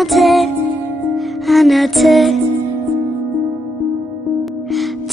ანათე ანათე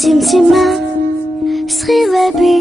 ძიმცმა სხივები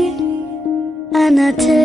ანათე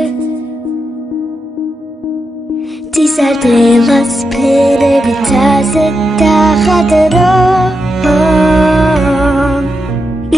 ის ადელას ფერები წაზე დახადრო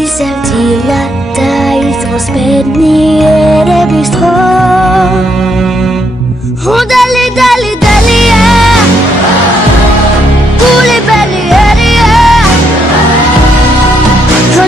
ის ამ დილა დაიწყოს ბედნიერების ხო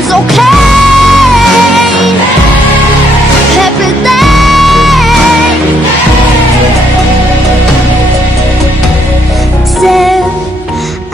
is okay. Everything. Say,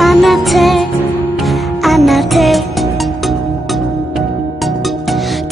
anate, anate.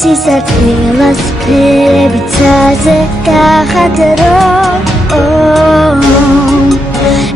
תסתכלי מספיק בצד החדרות.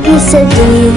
יסודי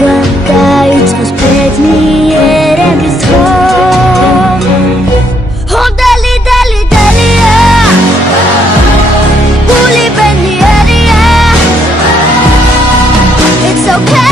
okay